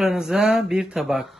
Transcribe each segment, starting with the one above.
Sofranıza bir tabak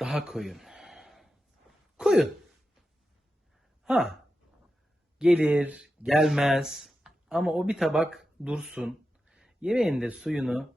daha koyun. Koyun. Ha. Gelir, gelmez ama o bir tabak dursun. Yemeğin de suyunu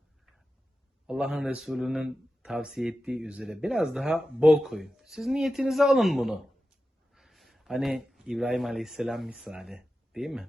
Allah'ın Resulü'nün tavsiye ettiği üzere biraz daha bol koyun. Siz niyetinize alın bunu. Hani İbrahim Aleyhisselam misali değil mi?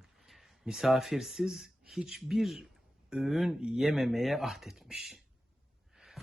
Misafirsiz hiçbir öğün yememeye ahdetmiş.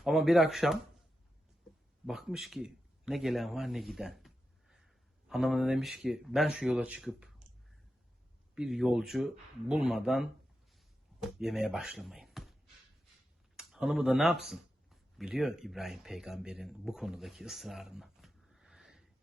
Ama bir akşam bakmış ki ne gelen var ne giden. Hanımına demiş ki ben şu yola çıkıp bir yolcu bulmadan yemeye başlamayın. Hanımı da ne yapsın? Biliyor İbrahim peygamberin bu konudaki ısrarını.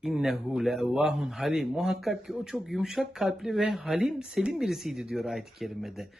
İnnehu leevvahun halim. Muhakkak ki o çok yumuşak kalpli ve halim, selim birisiydi diyor ayet-i kerimede.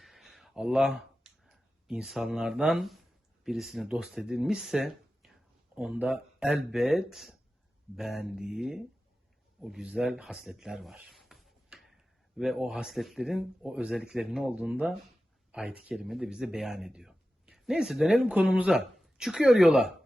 Allah insanlardan birisini dost edinmişse onda elbet beğendiği o güzel hasletler var. Ve o hasletlerin, o özelliklerin ne olduğunda ayet-i kerime de bize beyan ediyor. Neyse dönelim konumuza. Çıkıyor yola.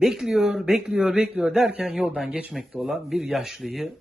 Bekliyor, bekliyor, bekliyor derken yoldan geçmekte olan bir yaşlıyı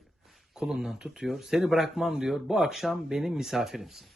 kolundan tutuyor. Seni bırakmam diyor. Bu akşam benim misafirimsin.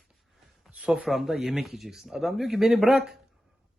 Soframda yemek yiyeceksin. Adam diyor ki beni bırak.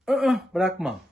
Aa, bırakmam.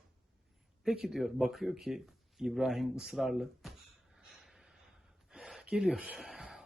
Peki diyor. Bakıyor ki İbrahim ısrarlı. Geliyor.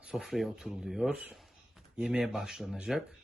Sofraya oturuluyor. Yemeğe başlanacak.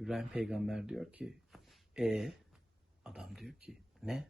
İbrahim peygamber diyor ki e adam diyor ki ne?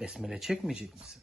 Besmele çekmeyecek misin?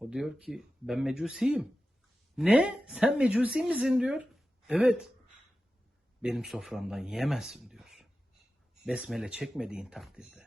O diyor ki ben mecusiyim. Ne? Sen mecusi misin diyor. Evet. Benim soframdan yiyemezsin diyor. Besmele çekmediğin takdirde.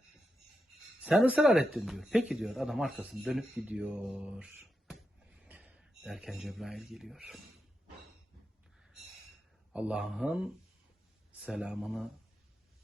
Sen ısrar ettin diyor. Peki diyor adam arkasını dönüp gidiyor. Derken Cebrail geliyor. Allah'ın selamını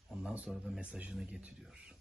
ondan sonra da mesajını getiriyor.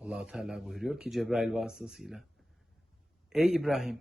allah Teala buyuruyor ki Cebrail vasıtasıyla Ey İbrahim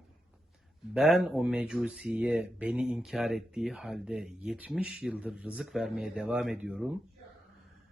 ben o mecusiye beni inkar ettiği halde 70 yıldır rızık vermeye devam ediyorum.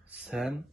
Sen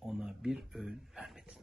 ona bir öğün vermedin.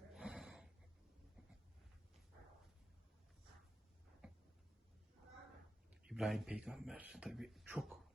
İbrahim peygamber tabi çok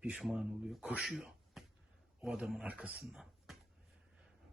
pişman oluyor, koşuyor o adamın arkasından.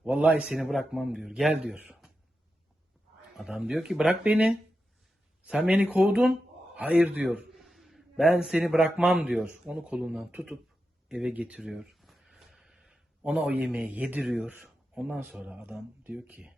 Vallahi seni bırakmam diyor. Gel diyor. Adam diyor ki bırak beni. Sen beni kovdun. Hayır diyor. Ben seni bırakmam diyor. Onu kolundan tutup eve getiriyor. Ona o yemeği yediriyor. Ondan sonra adam diyor ki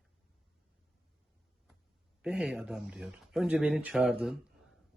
Be hey adam diyor. Önce beni çağırdın.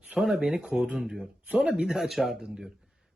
Sonra beni kovdun diyor. Sonra bir daha çağırdın diyor.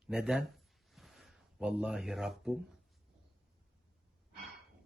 Neden? Vallahi Rabbim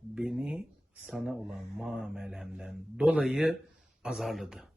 beni sana olan muamelemden dolayı azarladı.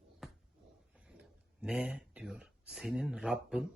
Ne diyor? Senin Rabbin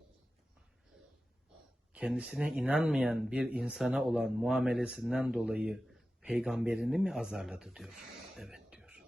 kendisine inanmayan bir insana olan muamelesinden dolayı peygamberini mi azarladı diyor. Evet diyor.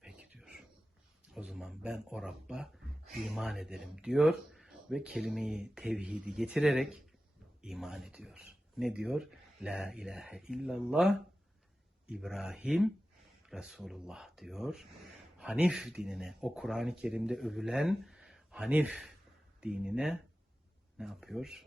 Peki diyor. O zaman ben o Rabb'a iman ederim diyor ve kelimeyi tevhidi getirerek iman ediyor. Ne diyor? La ilahe illallah İbrahim Resulullah diyor. Hanif dinine, o Kur'an-ı Kerim'de övülen Hanif dinine ne yapıyor?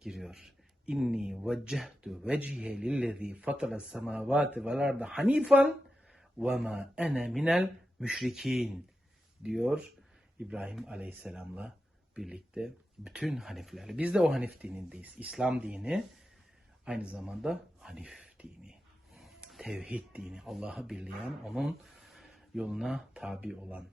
Giriyor. İnni veccehtu vecihe lillezî fatara semâvâti vel arda hanifan ve ma ene minel müşrikîn diyor İbrahim Aleyhisselam'la birlikte bütün Haniflerle. Biz de o Hanif dinindeyiz. İslam dini aynı zamanda Hanif dini. Tevhid dini. Allah'ı birleyen, onun yoluna tabi olan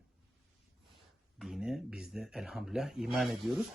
dine biz de elhamdülillah iman ediyoruz.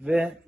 Ve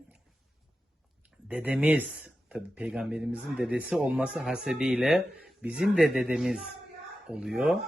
dedemiz, tabi peygamberimizin dedesi olması hasebiyle bizim de dedemiz oluyor.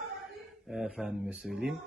Efendime söyleyeyim.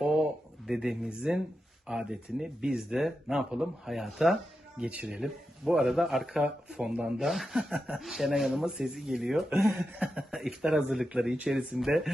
O dedemizin adetini biz de ne yapalım? Hayata geçirelim. Bu arada arka fondan da Şenay Hanım'ın sesi geliyor. İftar hazırlıkları içerisinde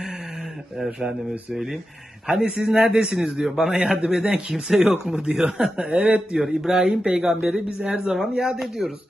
efendime söyleyeyim. Hani siz neredesiniz diyor. Bana yardım eden kimse yok mu diyor. evet diyor. İbrahim peygamberi biz her zaman yad ediyoruz.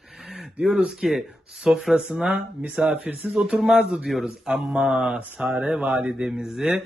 Diyoruz ki sofrasına misafirsiz oturmazdı diyoruz. Ama Sare validemizi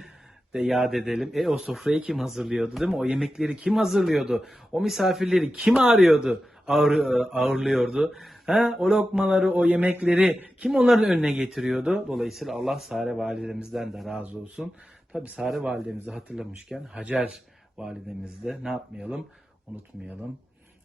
de yad edelim. E o sofrayı kim hazırlıyordu değil mi? O yemekleri kim hazırlıyordu? O misafirleri kim ağırıyordu? Ağır, ağırlıyordu. Ha? O lokmaları, o yemekleri kim onların önüne getiriyordu? Dolayısıyla Allah Sare validemizden de razı olsun. Tabi Sare validemizi hatırlamışken Hacer validemizi de ne yapmayalım? Unutmayalım.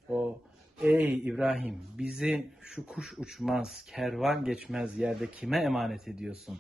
O ey İbrahim bizi şu kuş uçmaz, kervan geçmez yerde kime emanet ediyorsun?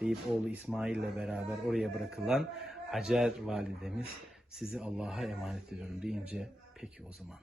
deyip oğlu İsmail ile beraber oraya bırakılan Hacer validemiz sizi Allah'a emanet ediyorum deyince peki o zaman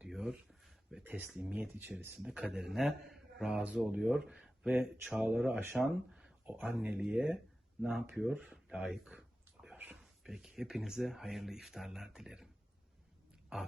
diyor ve teslimiyet içerisinde kaderine razı oluyor ve çağları aşan o anneliğe ne yapıyor? Layık oluyor. Peki hepinize hayırlı iftarlar dilerim.